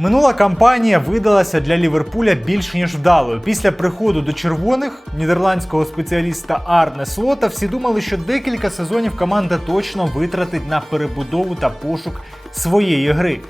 Минула кампанія видалася для Ліверпуля більш ніж вдалою. Після приходу до червоних нідерландського спеціаліста Арне Слота всі думали, що декілька сезонів команда точно витратить на перебудову та пошук своєї гри.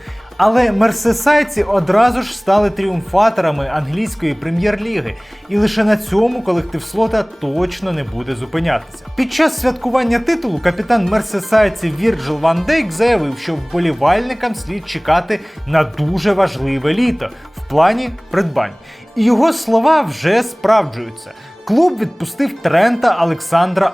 Але мерсесайці одразу ж стали тріумфаторами англійської прем'єр-ліги, і лише на цьому колектив слота точно не буде зупинятися. Під час святкування титулу капітан мерсесайців Вірджил Ван Дейк заявив, що вболівальникам слід чекати на дуже важливе літо в плані придбань. І його слова вже справджуються. Клуб відпустив Трента Олександра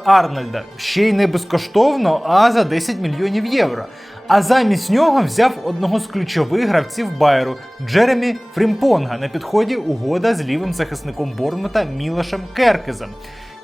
Арнольда ще й не безкоштовно, а за 10 мільйонів євро. А замість нього взяв одного з ключових гравців Байеру Джеремі Фрімпонга на підході угода з лівим захисником Борнмута Мілашем Керкезом,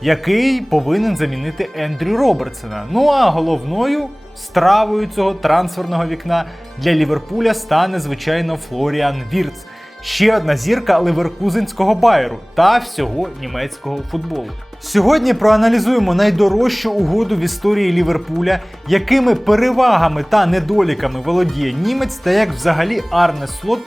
який повинен замінити Ендрю Робертсона. Ну а головною стравою цього трансферного вікна для Ліверпуля стане звичайно Флоріан Вірц. Ще одна зірка ливеркузенського байеру та всього німецького футболу. Сьогодні проаналізуємо найдорожчу угоду в історії Ліверпуля, якими перевагами та недоліками володіє німець, та як взагалі Арне Слот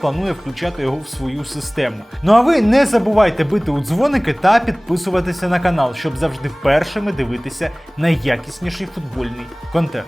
планує включати його в свою систему. Ну а ви не забувайте бити у дзвоники та підписуватися на канал, щоб завжди першими дивитися найякісніший футбольний контент.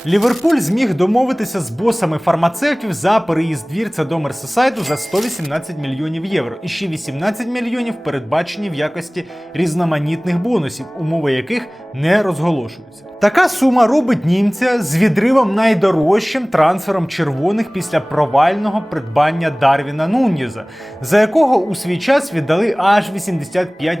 Ліверпуль зміг домовитися з босами фармацевтів за переїзд двірця до Мерсесайду за 118 мільйонів євро, і ще 18 мільйонів передбачені в якості різноманітних бонусів, умови яких не розголошуються. Така сума робить німця з відривом найдорожчим трансфером червоних після провального придбання Дарвіна Нуньєза, за якого у свій час віддали аж 85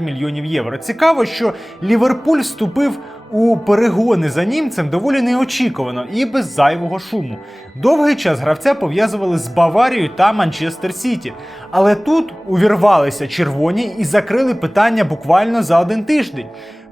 мільйонів євро. Цікаво, що Ліверпуль вступив у перегони за німцем доволі неочікувано і без зайвого шуму. Довгий час гравця пов'язували з Баварією та Манчестер Сіті. Але тут увірвалися червоні і закрили питання буквально за один тиждень.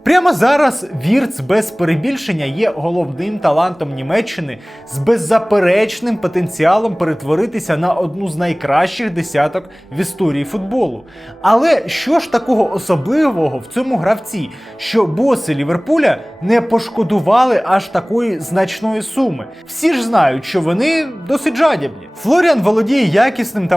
Прямо зараз Вірц без перебільшення є головним талантом Німеччини з беззаперечним потенціалом перетворитися на одну з найкращих десяток в історії футболу. Але що ж такого особливого в цьому гравці, що боси Ліверпуля не пошкодували аж такої значної суми? Всі ж знають, що вони досить жадібні. Флоріан володіє якісним та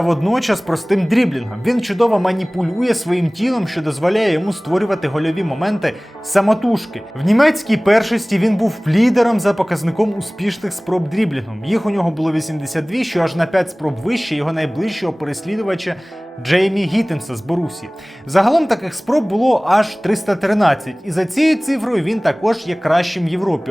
водночас простим дріблінгом. Він чудово маніпулює своїм тілом, що дозволяє йому створювати гольові моменти самотужки. В німецькій першості він був лідером за показником успішних спроб дріблінгом. Їх у нього було 82, що аж на 5 спроб вище його найближчого переслідувача Джеймі Гіттенса з Борусі. Загалом таких спроб було аж 313, і за цією цифрою він також є кращим в Європі,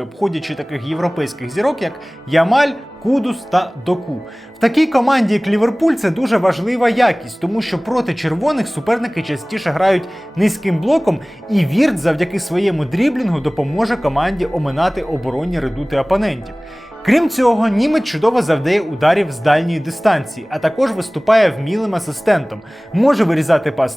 обходячи таких європейських зірок, як Ямаль. Кудус та Доку. В такій команді, як Ліверпуль, це дуже важлива якість, тому що проти червоних суперники частіше грають низьким блоком, і Вірт завдяки своєму дріблінгу допоможе команді оминати оборонні редути опонентів. Крім цього, німець чудово завдає ударів з дальньої дистанції, а також виступає вмілим асистентом, може вирізати пас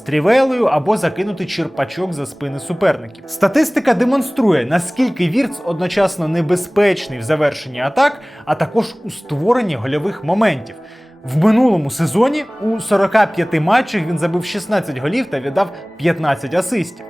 трівелою або закинути черпачок за спини суперників. Статистика демонструє, наскільки Вірц одночасно небезпечний в завершенні атак, а також у створенні гольових моментів. В минулому сезоні у 45 матчах він забив 16 голів та віддав 15 асистів.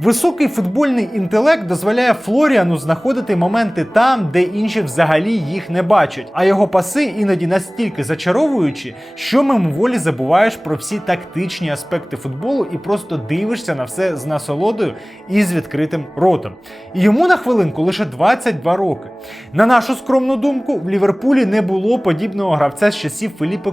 Високий футбольний інтелект дозволяє Флоріану знаходити моменти там, де інші взагалі їх не бачать, а його паси іноді настільки зачаровуючі, що мимоволі забуваєш про всі тактичні аспекти футболу і просто дивишся на все з насолодою і з відкритим ротом. І йому на хвилинку лише 22 роки. На нашу скромну думку, в Ліверпулі не було подібного гравця з часів Філіппе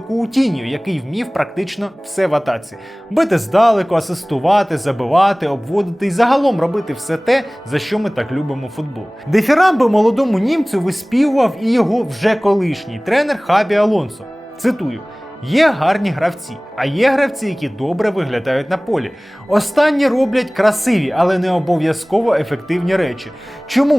Каутіньо, який вмів практично все в атаці: бити здалеку, асистувати, забивати, обводити загалом робити все те, за що ми так любимо футбол. Дефірамби молодому німцю виспівував і його вже колишній тренер Хабі Алонсо. Цитую. Є гарні гравці, а є гравці, які добре виглядають на полі. Останні роблять красиві, але не обов'язково ефективні речі. Чому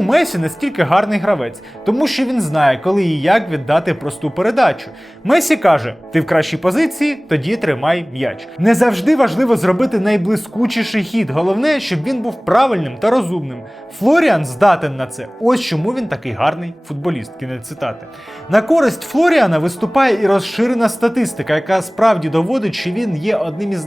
Месі настільки гарний гравець? Тому що він знає, коли і як віддати просту передачу. Месі каже: ти в кращій позиції, тоді тримай м'яч. Не завжди важливо зробити найблискучіший хід. Головне, щоб він був правильним та розумним. Флоріан здатен на це. Ось чому він такий гарний футболіст. Кінець цитати. На користь Флоріана виступає і розширена статистика. Статистика, яка справді доводить, що він є одним із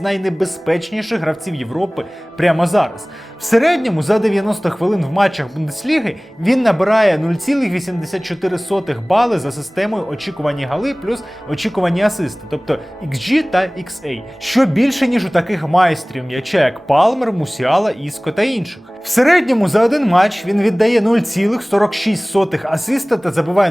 найнебезпечніших гравців Європи прямо зараз. В середньому за 90 хвилин в матчах Бундесліги він набирає 0,84 бали за системою очікувані гали плюс очікувані асисти, тобто XG та XA, що більше ніж у таких майстрів м'яча, як Палмер, Мусіала, Іско та інших. В середньому за один матч він віддає 0,46 асиста та забиває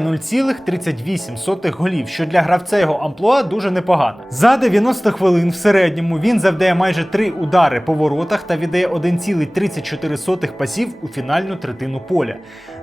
0,38 голів, що для гравця його амплуа дуже непогано. За 90 хвилин в середньому він завдає майже 3 удари по воротах та віддає 1,34 пасів у фінальну третину поля.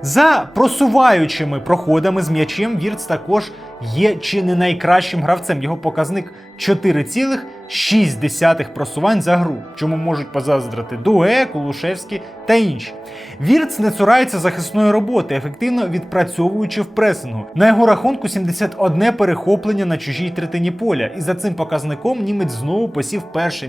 За просуваючими проходами з м'ячем Вірц також є чи не найкращим гравцем. Його показник 4,6 просувань за гру, чому можуть позаздрити Дуе, Кулушевський та інші. Вірц не цурається захисної роботи, ефективно відпрацьовуючи в пресингу. На його рахунку 71 перехоплення на чужій третині поля, і за цим показником німець знову посів перше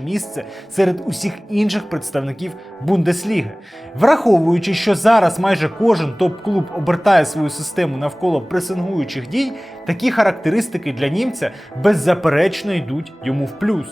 місце серед усіх інших представників Бундесліги. Враховуючи, що зараз майже кожен топ-клуб обертає свою систему навколо пресингуючих дій, такі характеристики для німця беззаперечно йдуть йому в плюс.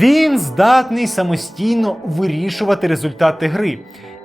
Він здатний самостійно вирішувати результати гри.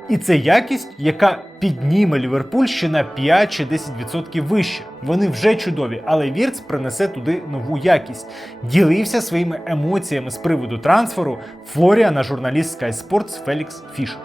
І це якість, яка підніме Ліверпуль ще на 5 чи 10% вище. Вони вже чудові, але Вірц принесе туди нову якість. Ділився своїми емоціями з приводу трансферу Флоріана журналіст Sky Sports Фелікс Фішер.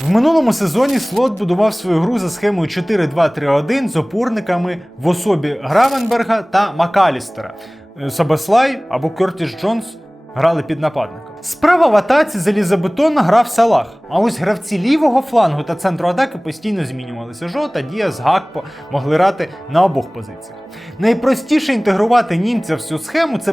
В минулому сезоні слот будував свою гру за схемою 4-2-3-1 з опорниками в особі Гравенберга та Макалістера. Е, Сабаслай або Кертіс Джонс грали під нападником. Справа в атаці залізобетонно грав Салах. А ось гравці лівого флангу та центру атаки постійно змінювалися. Жота, Діас, Гакпо могли грати на обох позиціях. Найпростіше інтегрувати німця в цю схему це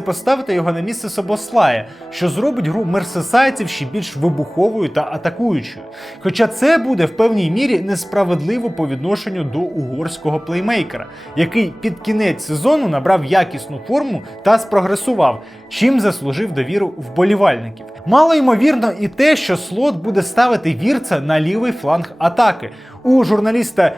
поставити його на місце Собослая, що зробить гру мерсесайців ще більш вибуховою та атакуючою. Хоча це буде в певній мірі несправедливо по відношенню до угорського плеймейкера, який під кінець сезону набрав якісну форму та спрогресував, чим заслужив довіру вболівальників. Мало ймовірно і те, що слот буде ставити вірца на лівий фланг атаки. У журналіста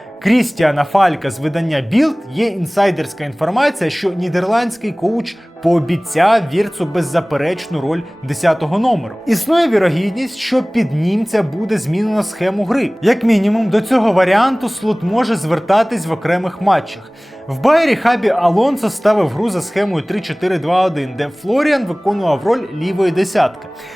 Крістіана Фалька з видання Білд є інсайдерська інформація, що нідерландський коуч пообіцяв вірцу беззаперечну роль 10-го номеру. Існує вірогідність, що під німця буде змінено схему гри. Як мінімум, до цього варіанту слот може звертатись в окремих матчах. В Байері Хабі Алонсо ставив гру за схемою 3-4-2-1, де Флоріан виконував роль лівої десятки.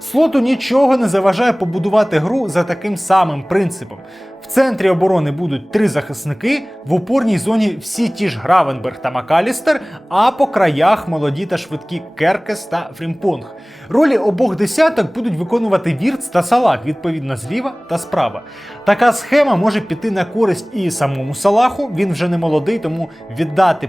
Слоту нічого не заважає побудувати гру за таким самим принципом. В центрі оборони будуть три захисники, в опорній зоні всі ті ж Гравенберг та Макалістер, а по краях молоді та швидкі Керкес та Фрімпонг. Ролі обох десяток будуть виконувати Вірц та Салах, відповідно зліва та справа. Така схема може піти на користь і самому Салаху. Він вже не молодий, тому віддати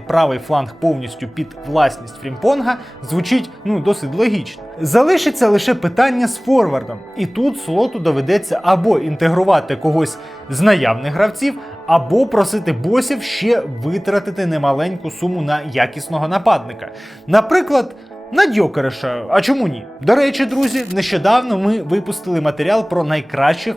правий фланг повністю під власність Фрімпонга звучить ну досить логічно. Залишиться лише питання з форвардом, і тут слоту доведеться або інтегрувати когось з наявних гравців, або просити босів ще витратити немаленьку суму на якісного нападника. Наприклад. На Дьокереша, а чому ні? До речі, друзі, нещодавно ми випустили матеріал про найкращих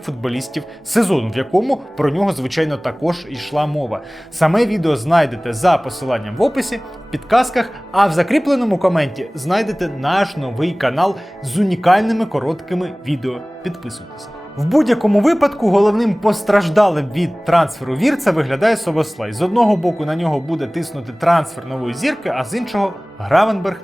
футболістів сезону, в якому про нього, звичайно, також йшла мова. Саме відео знайдете за посиланням в описі, в підказках, а в закріпленому коменті знайдете наш новий канал з унікальними короткими відео. Підписуйтесь. В будь-якому випадку головним постраждалим від трансферу Вірца виглядає Собослай. З одного боку на нього буде тиснути трансфер нової зірки, а з іншого Гравенберг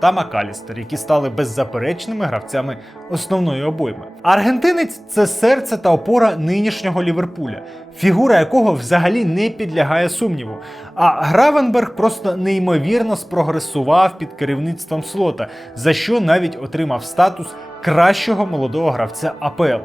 та Макалістер, які стали беззаперечними гравцями основної обойми. Аргентинець це серце та опора нинішнього Ліверпуля, фігура якого взагалі не підлягає сумніву. А Гравенберг просто неймовірно спрогресував під керівництвом слота, за що навіть отримав статус кращого молодого гравця АПЛ.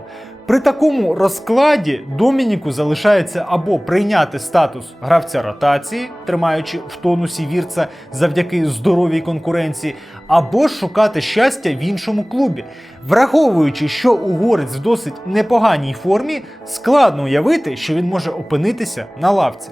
При такому розкладі Домініку залишається або прийняти статус гравця ротації, тримаючи в тонусі вірца завдяки здоровій конкуренції, або шукати щастя в іншому клубі. Враховуючи, що угорець в досить непоганій формі, складно уявити, що він може опинитися на лавці.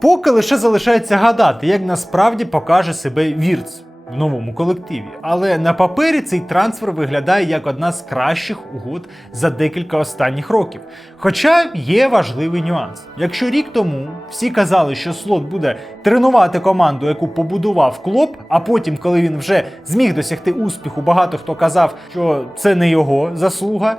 Поки лише залишається гадати, як насправді покаже себе вірц. В новому колективі. Але на папері цей трансфер виглядає як одна з кращих угод за декілька останніх років. Хоча є важливий нюанс. Якщо рік тому всі казали, що слот буде тренувати команду, яку побудував клоп, а потім, коли він вже зміг досягти успіху, багато хто казав, що це не його заслуга,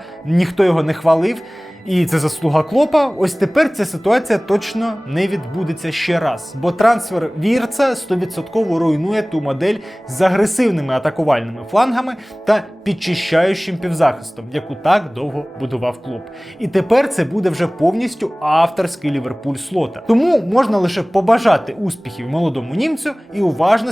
ніхто його не хвалив. І це заслуга клопа. Ось тепер ця ситуація точно не відбудеться ще раз. Бо трансфер Вірца 100% руйнує ту модель з агресивними атакувальними флангами та підчищаючим півзахистом, яку так довго будував клуб. І тепер це буде вже повністю авторський Ліверпуль слота. Тому можна лише побажати успіхів молодому німцю і уважно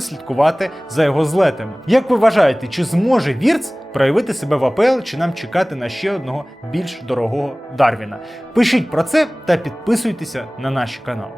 слідкувати за його злетами. Як ви вважаєте, чи зможе Вірц проявити себе в АПЛ, чи нам чекати на ще одного більш дорогого Дарвіна? Пишіть про це та підписуйтеся на наші канали.